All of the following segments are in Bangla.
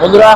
বন্ধুরা,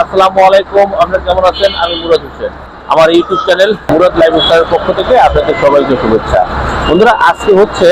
আসসালামু আলাইকুম। আপনারা কেমন আছেন? আমি মুরাদ হোসেন। আমার ইউটিউব চ্যানেল মুরাদ লাইফ স্টাইলের পক্ষ থেকে আপনাদের সবাইকে শুভেচ্ছা। বন্ধুরা, আজকে হচ্ছে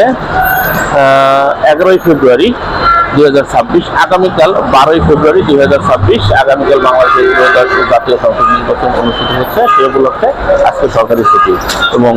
এগারোই ফেব্রুয়ারি দুই হাজার ছাব্বিশ। আগামীকাল বারোই ফেব্রুয়ারি দুই হাজার ছাব্বিশ। আগামীকাল বাংলাদেশের জাতীয় সংসদ নির্বাচন অনুষ্ঠিত হচ্ছে। সেই উপলক্ষে আজকে সরকারি ছুটি। এবং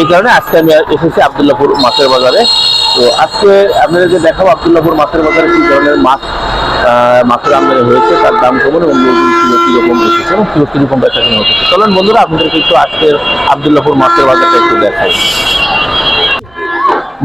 এই কারণে আজকে আমি এসেছি আবদুল্লাপুর মাছের বাজারে। তো আজকে আপনাদেরকে দেখাবো আবদুল্লাপুর মাছের বাজারে কি ধরনের মাছ মাছের আমদানি হয়েছে, তার দাম কেমন এবং কিলো কীরকম এসেছে এবং কিলো কীরকম বেচা কিনে হচ্ছে। চলেন বন্ধুরা, আপনাদেরকে একটু আজকের আবদুল্লাপুর মাছের বাজারটা একটু দেখাই।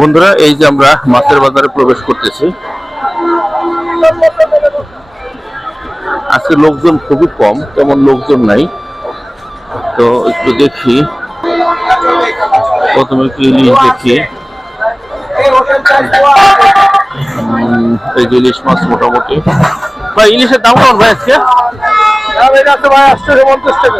বন্ধুরা, এই যে আমরা মাছের বাজারে প্রবেশ করতেছি। আজকে লোকজন খুবই কম, তেমন লোকজন নাই। তো একটু দেখি। প্রথমে একটু ইলিশ দেখি। এই যে ইলিশ মাছ মোটামুটি। ভাই ইলিশের দাম কেমন ভাই আজকে?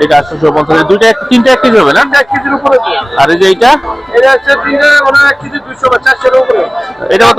এটা আটশোশো পঞ্চাশ দুইটা এক- তিনটা এক কেজি হবে না? আর এই যে এইটা? এটা কত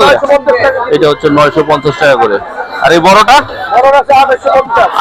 এটা হচ্ছে নয়শো পঞ্চাশ টাকা করে। আর এই বড়টা?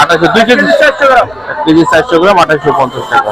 আঠাশশো দুই কেজি কেজি চারশো গ্রাম। আঠাশশো পঞ্চাশ টাকা।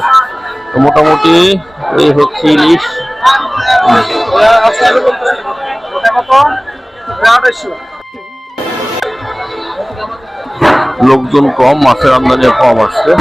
তো মোটামুটি এই হচ্ছে ইলিশ। লোকজন কম, মাছের আমদানি কম আসছে।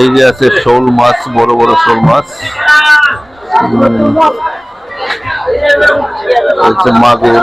এই যে আছে শোল মাছ, বড় বড় শোল মাছ। মাগুর।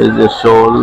এই যে শোল।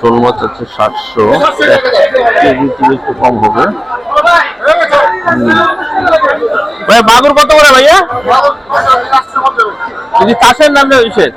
শোল মাছ আছে সাতশো। কেজি একটু কম হবে। ভাই মাগুর কত করে ভাইয়া? যদি চাষের নাম নেই ইসের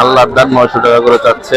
আল্লাহর দান নয়শো টাকা করে চাচ্ছে।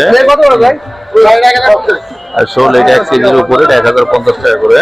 আর শোল এটা এক কেজির উপরে এক হাজার পঞ্চাশ টাকা করে।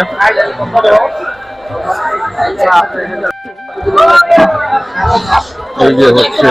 এই যে হচ্ছে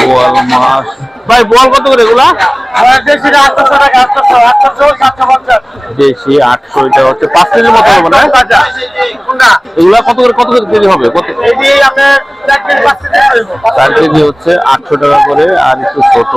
বোয়াল মাছ। ভাই বোয়াল কত করে এগুলা? বেশি আটশো এটা হচ্ছে পাঁচ কেজির মতো হবে না? এগুলা কত করে কত কেজি হবে? কত? চার কেজি হচ্ছে আটশো টাকা করে আর একটু ছোট।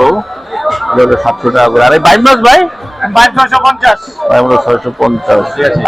হলো সাতশো টাকা করে। আর এই বাইন মাছ ভাই? ভাই ছয়শো পঞ্চাশ।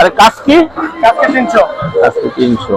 আরে কাজ কি? তিনশো।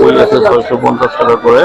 কই আছে ছয়শো পঞ্চাশ টাকা করে।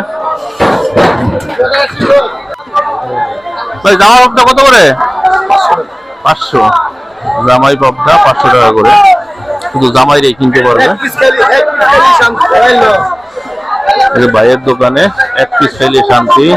ভাই জামা পাবদা কত করে? পাঁচশো। জামাই পাবদা পাঁচশো টাকা করে। শুধু জামাই রে কিনতে পারবে। ভাইয়ের দোকানে এক পিস খাইলে শান্তি।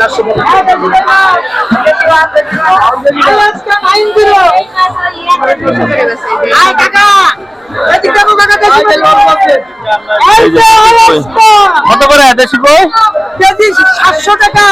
কই। কত করে? দেশি কই সাতশো। টাকা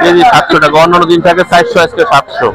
কেজি সাতশো টাকা অন্যান্য দিন থাকে চারশো আজকে সাতশো।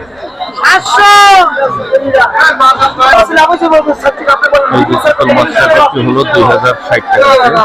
হলো দুই হাজার ষাট টাকা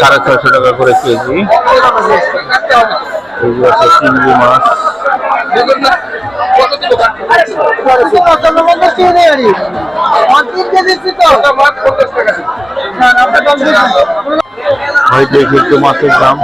সাড়ে ছয়শো টাকা করে কেজি। এই যে আছে চিংড়ি মাছ। ভাই দেখি একটু মাছের দাম।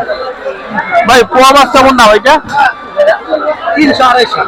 ভাই পোয়া মাছ কেমন না ভাইটা তিনশো আড়াইশো।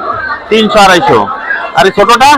তিনশো আড়াইশো। আর এই ছোটটা?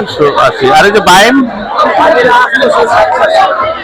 একশো আশি। আর এই যে বাইম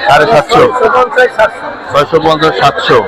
সাড়ে সাতশো। ছয়শো পঞ্চাশ সাতশো।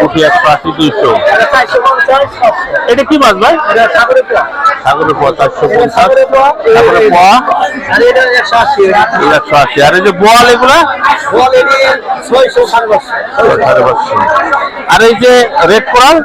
কোটি একশো আশি দুইশো। এটা কি মাছ ভাই? সাগরের পোয়া। চারশো পঞ্চাশ। তারপরে পোয়া। এটা একশো আশি আর এই যে বোয়াল এগুলা? সাড়ে পাঁচশো। আর এই যে রেড কোরাল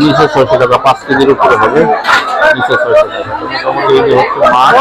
নিচে ছয়শো টাকা। পাঁচ কেজির উপরে হবে। নিচে ছয়শো টাকা। এই যে হচ্ছে মাছ।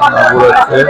মাগুর আছে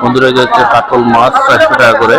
বন্ধুরা এই যে হচ্ছে কাতল মাছ চারশো টাকা করে।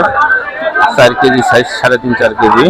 চার কেজি সাইজ সাড়ে তিন, চার কেজি।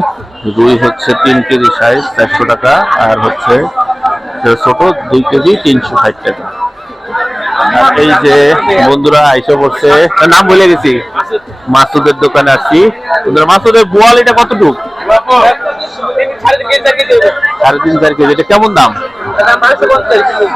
রুই হচ্ছে তিন কেজি সাইজ চারশো টাকা, আর হচ্ছে ছোট, দুই কেজি তিনশো ষাট টাকা। আর এই যে বন্ধুরা আইসা পড়ছে নাম ভুলে গেছি। মাসুদের দোকানে আসছি। বন্ধুরা, মাসুদের বোয়াল এটা কতটুক? সাড়ে তিন, চার কেজি, এটা কেমন দাম?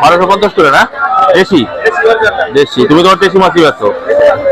বারোশো পঞ্চাশ করে না? দেশি? দেশি। তুমি তোমার দেশি মাছই বেছো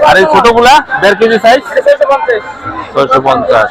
আর এই ছোটগুলা, দেড় কেজি সাইজ ছয়শো পঞ্চাশ।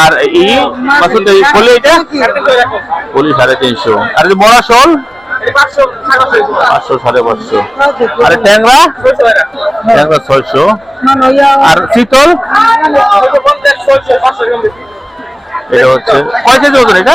আর এই এই ফলি এটা ফলি সাড়ে তিনশো। আর এই বড়া শোল? পাঁচশো, সাড়ে পাঁচশো। আর ট্যাংরা? ট্যাংরা ছয়শো। আর শীতল? এটা হচ্ছে কয় কেজি ওজন এটা?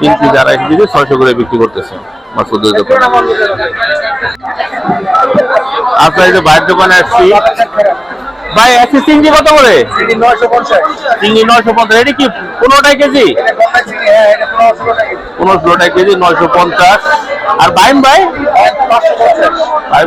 তিন কেজি আড়াই কেজি ছয়শো করে বিক্রি করতেছে দোকানে। আপনার এই যে দোকানে কত করে? নয়শো পঞ্চাশ। এটা কি পনেরোটাই কেজি? কেজি, নয়শো পঞ্চাশ। আর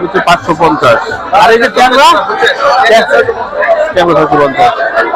হচ্ছে পাঁচশো পঞ্চাশ। আর এই যে ট্যাংরা? ট্যাংরা ছশো পঞ্চাশ।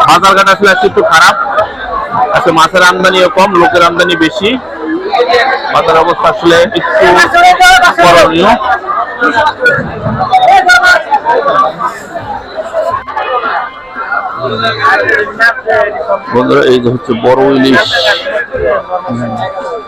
বাজার ঘাট আসলে আজকে একটু খারাপ। আজকে মাছের আমদানিও কম, লোকের আমদানি বেশি। বাজার অবস্থা আসলে একটু করণীয়। বন্ধুরা, এই যে হচ্ছে বড় ইলিশ।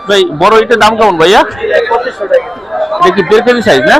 ভাই, বড় ইলিশের দাম কেমন ভাইয়া? কি দেড় কেজি সাইজ না?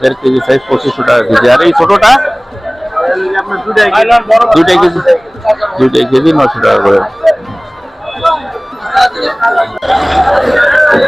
দেড় কেজি সাইজ পঁচিশশো টাকা কেজি। আর এই ছোটটা? দুইটাই কেজি। কেজি নশো টাকা করে।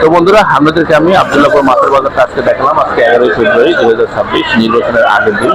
তো বন্ধুরা আপনাদেরকে আমি আবদুল্লাপুর মাছের বাজারটা আজকে দেখলাম। আজকে এগারোই ফেব্রুয়ারি দুই হাজার ছাব্বিশ নির্বাচনের আগের দিন।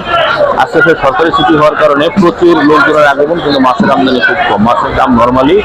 আজকে সে সরকারি ছুটি হওয়ার কারণে প্রচুর লোকজনের আগমন কিন্তু মাছের আমদানি খুব কম। মাছের দাম নর্মালি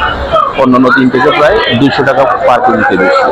অন্যান্য দিন থেকে প্রায় দুইশো টাকা পার কেজিতে বেশি।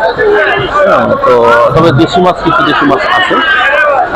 হ্যাঁ, তো তবে দেশি মাছ কিছু দেশি মাছ আছে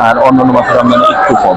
আর অন্যান্য মাছের আমদানি একটু কম।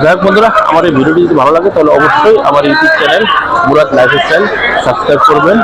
যাই হোক বন্ধুরা, আমার এই ভিডিওটি যদি ভালো লাগে, তাহলে অবশ্যই আমার YouTube channel Murad life style subscribe করবেন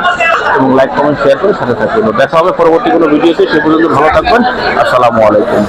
এবং লাইক কমেন্ট শেয়ার করে সাথে থাকবেন। দেখা হবে পরবর্তী কোনো ভিডিওতে, সে পর্যন্ত ভালো থাকবেন। আসসালামু আলাইকুম।